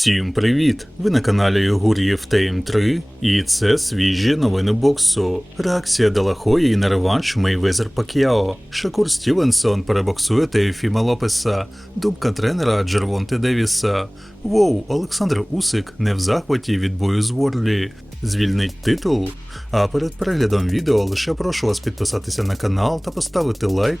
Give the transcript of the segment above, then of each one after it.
Всім привіт! Ви на каналі Гур'єв Тейм 3 і це свіжі новини боксу. Реакція Делахої на реванш Мейвезер Пак'яо. Шакур Стівенсон перебоксує Теофіма Лопеса. Думка тренера Джервонте Девіса. Воу, Олександр Усик не в захваті від бою з Ворлі. Звільнить титул. А перед переглядом відео лише прошу вас підписатися на канал та поставити лайк.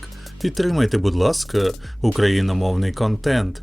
Підтримайте, будь ласка, україномовний контент.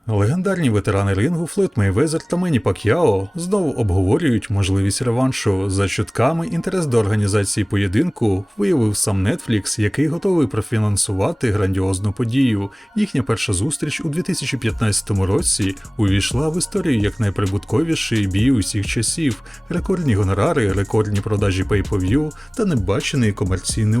Легендарні ветерани рингу Флойд Мейвезер та Мені Пак'яо знову обговорюють можливість реваншу. За чутками інтерес до організації поєдинку виявив сам Netflix, який готовий профінансувати грандіозну подію. Їхня перша зустріч у 2015 році увійшла в історію як найприбутковіший бій усіх часів, рекордні гонорари, рекордні продажі pay-per-view та небачений комерційний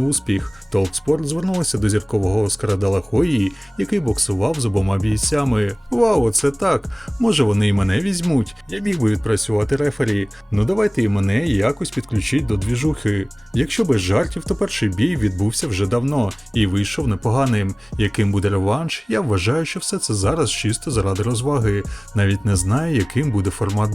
успіх. Толкспорт звернулася до зіркового Оскара Далахої, який боксував з обома бійцями. Вау, це так. Може вони і мене візьмуть. Я міг би відпрацювати рефері. Ну давайте і мене якось підключіть до двіжухи. Якщо без жартів, то перший бій відбувся вже давно і вийшов непоганим. Яким буде реванш, я вважаю, що все це зараз чисто заради розваги. Навіть не знаю, яким буде формат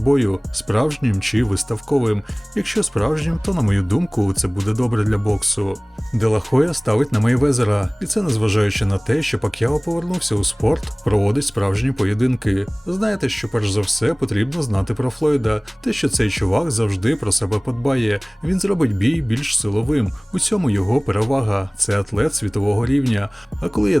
бою, справжнім чи виставковим. Якщо справжнім, то на мою думку, це буде добре для боксу. Делахоя ставить на Мейвезера, і це незважаючи на те, що Пак'яо повернувся у спорт, проводить справжні поєдинки. Знаєте, що перш за все потрібно знати про Флойда, те, що цей чувак завжди про себе подбає. Він зробить бій більш силовим. У цьому його перевага. Це атлет світового рівня. А коли я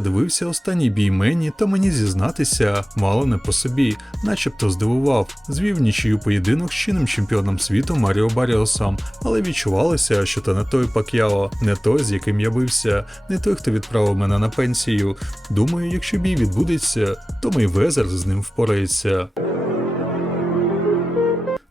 дивився останній бій Мені, то мені зізнатися мало не по собі, начебто здивував. Звів нічию поєдинок з чинним чемпіоном світу Маріо Баріосом, але відчувалося, що то не той Пак'яо, не той, з яким я бився, не той, хто відправив мене на пенсію. Думаю, якщо бій відбудеться, то Мейвезер з ним впорається.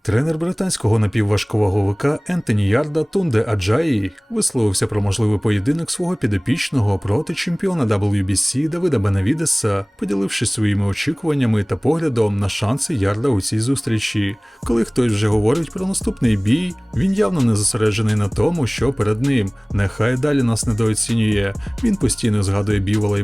Тренер британського напівважковаговика Ентоні Ярда Тунде Аджаї висловився про можливий поєдинок свого підопічного проти чемпіона WBC Давида Бенавідеса, поділившись своїми очікуваннями та поглядом на шанси Ярда у цій зустрічі. Коли хтось вже говорить про наступний бій, він явно не зосереджений на тому, що перед ним. Нехай далі нас недооцінює. Він постійно згадує Бівола і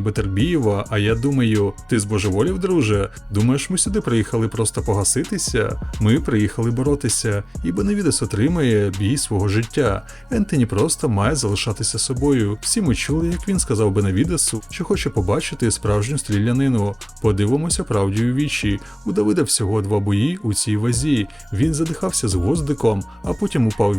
Бетербієва, а я думаю, ти збожеволів, друже? Думаєш, ми сюди приїхали просто погаситися? Ми приїхали боротися, і Беневідес отримає бій свого життя. Ентоні просто має залишатися собою. Всі ми чули, як він сказав Беневідесу, що хоче побачити справжню стрілянину. Подивимося правді у вічі. У Давида всього два бої у цій вазі. Він задихався з гвоздиком, а потім упав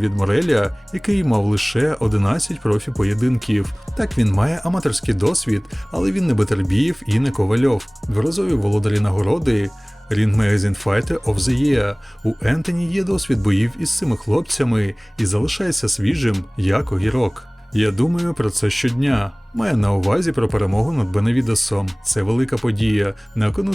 від Мореля, який мав лише 11 профі поєдинків. Так він має аматорський досвід, але він не Бетербіїв і не Ковальов. Дворазові володарі нагороди. Ring Magazine Fighter of the Year. У Ентоні є досвід боїв із цими хлопцями і залишається свіжим, як огірок. Я думаю про це щодня. Маю на увазі про перемогу над Беневідесом. Це велика подія. На кону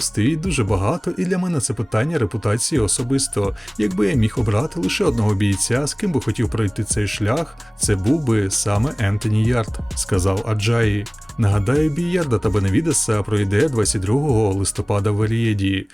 стоїть дуже багато, і для мене це питання репутації особисто. Якби я міг обрати лише одного бійця, з ким би хотів пройти цей шлях, це був би саме Ентоні Ярд, сказав Аджаї. Нагадаю, бій Ярда та Беневідеса пройде 22 листопада в Елієді.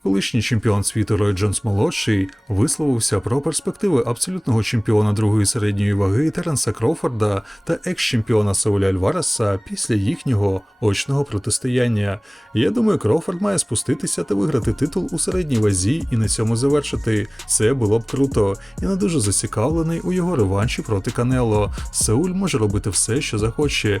Колишній чемпіон світу Рой Джонс молодший висловився про перспективи абсолютного чемпіона другої середньої ваги Теренса Крофорда та екс-чемпіона Сауля Альвареса після їхнього очного протистояння. Я думаю, Крофорд має спуститися та виграти титул у середній вазі і на цьому завершити. Це було б круто. Я не дуже зацікавлений у його реванші проти Канело. Сауль може робити все, що захоче.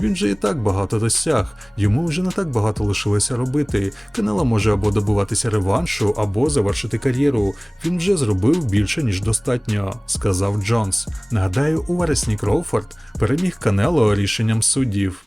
Він же і так багато досяг. Йому вже не так багато лишилося робити. Канело може або добуватися добиватися реваншу, або завершити кар'єру. Він вже зробив більше ніж достатньо, сказав Джонс. Нагадаю, у вересні Кроуфорд переміг Канело рішенням суддів.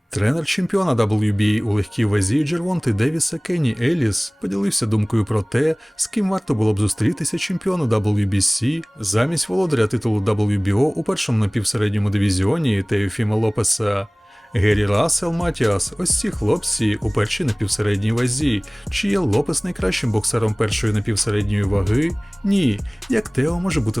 Тренер чемпіона WBA у легкій вазі Джервонти Девіса Кенні Еліс поділився думкою про те, з ким варто було б зустрітися чемпіону WBC замість володаря титулу WBO у першому напівсередньому дивізіоні Теофіма Лопеса. Геррі Рассел Матіас, ось ці хлопці у першій напівсередній вазі. Чи є Лопес найкращим боксером першої напівсередньої ваги? Ні. Як Тео може бути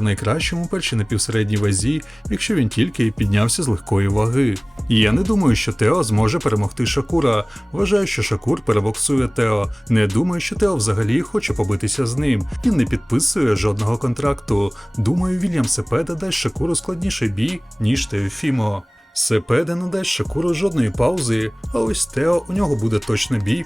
найкращим у першій напівсередній вазі, якщо він тільки піднявся з легкої ваги? Я не думаю, що Тео зможе перемогти Шакура. Вважаю, що Шакур перебоксує Тео. Не думаю, що Тео взагалі хоче побитися з ним. Він не підписує жодного контракту. Думаю, Вільям Сепеда дасть Шакуру складніший бій, ніж Теофімо. Сепеда не дасть Шакуру жодної паузи, а ось Тео у нього буде точно бій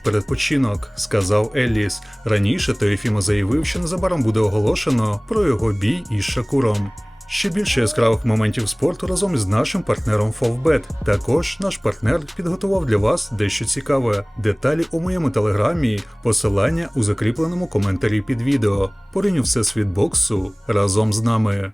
передпочинок, сказав Елліс. Раніше Теофімо заявив, що незабаром буде оголошено про його бій із Шакуром. Ще більше яскравих моментів спорту разом з нашим партнером Favbet. Також наш партнер підготував для вас дещо цікаве. Деталі у моєму телеграмі, посилання у закріпленому коментарі під відео. Пориню всесвіт боксу разом з нами.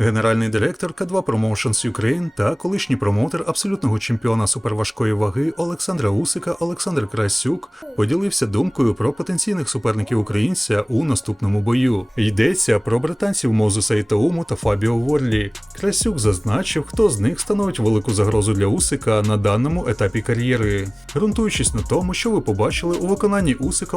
Генеральний директор К2 Promotions Ukraine та колишній промоутер абсолютного чемпіона суперважкої ваги Олександра Усика Олександр Красюк поділився думкою про потенційних суперників українця у наступному бою. Йдеться про британців Мозуса Ітауму та Фабіо Ворлі. Красюк зазначив, хто з них становить велику загрозу для Усика на даному етапі кар'єри. Ґрунтуючись на тому, що ви побачили у виконанні Усика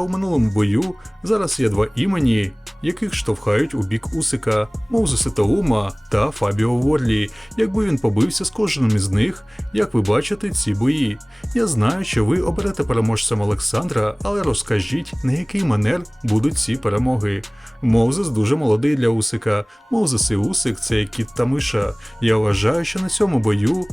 у минулому бою, зараз є два імені, яких штовхають у бік Усика Моузес Ітаума та Фабіо Ворлі. Якби він побився з кожним із них, як ви бачите ці бої. Я знаю, що ви оберете переможцем Олександра, але розкажіть, на який манер будуть ці перемоги. Моузес дуже молодий для Усика. Моузес і Усик це кіт та миша. Я вважаю, що на цьому бою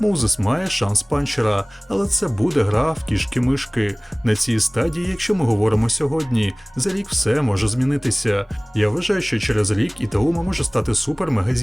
Моузес має шанс панчера, але це буде гра в кішки-мишки. На цій стадії, якщо ми говоримо сьогодні, за рік все може змінитися. Я вважаю, що через рік Ітаума може стати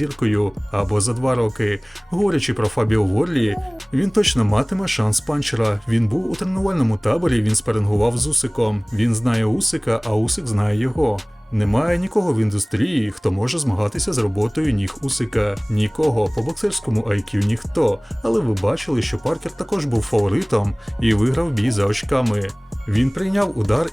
супер-мегазіркою або за два роки. Говорячи про Фабіо Ворлі, він точно матиме шанс панчера. Він був у тренувальному таборі, він спарингував з Усиком. Він знає Усика, а Усик знає його. Немає нікого в індустрії, хто може змагатися з роботою ніг Усика. Нікого по боксерському IQ ніхто. Але ви бачили, що Паркер також був фаворитом і виграв бій за очками. Він прийняв удар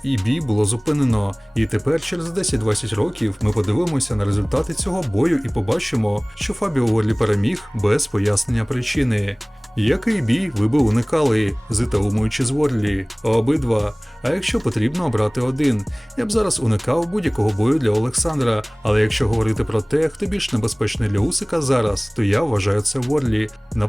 і бій було зупинено. І тепер, через 10-20 років, ми подивимося на результати цього бою і побачимо, що Фабіо Ворлі переміг без пояснення причини. Який бій ви би уникали, зитаумуючи зворлі? Обидва. А якщо потрібно обрати один, я б зараз уникав будь-якого бою для Олександра. Але якщо говорити про те, хто більш небезпечний для Усика зараз, то я вважаю це Ворлі. На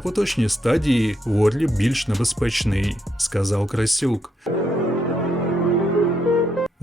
поточній стадії Ворлі більш небезпечний, сказав Красюк.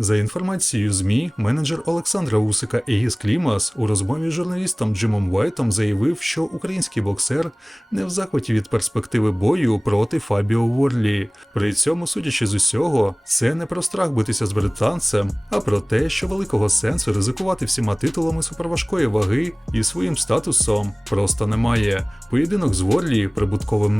За інформацією ЗМІ, менеджер Олександра Усика Егіс Клімас у розмові з журналістом Джимом Вайтом заявив, що український боксер не в захваті від перспективи бою проти Фабіо Ворлі. При цьому, судячи з усього, це не про страх битися з британцем, а про те, що великого сенсу ризикувати всіма титулами суперважкої ваги і своїм статусом просто немає. Поєдинок з Ворлі прибутковим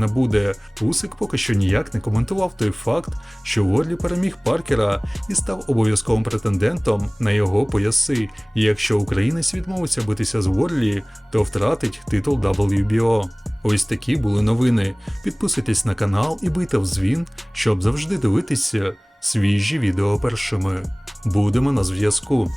не буде. Усик поки що ніяк не коментував той факт, що Ворлі переміг Паркера і став обов'язковим претендентом на його пояси. І якщо українець відмовиться битися з Ворлі, то втратить титул WBO. Ось такі були новини. Підписуйтесь на канал і бийте в дзвін, щоб завжди дивитися свіжі відео першими. Будемо на зв'язку.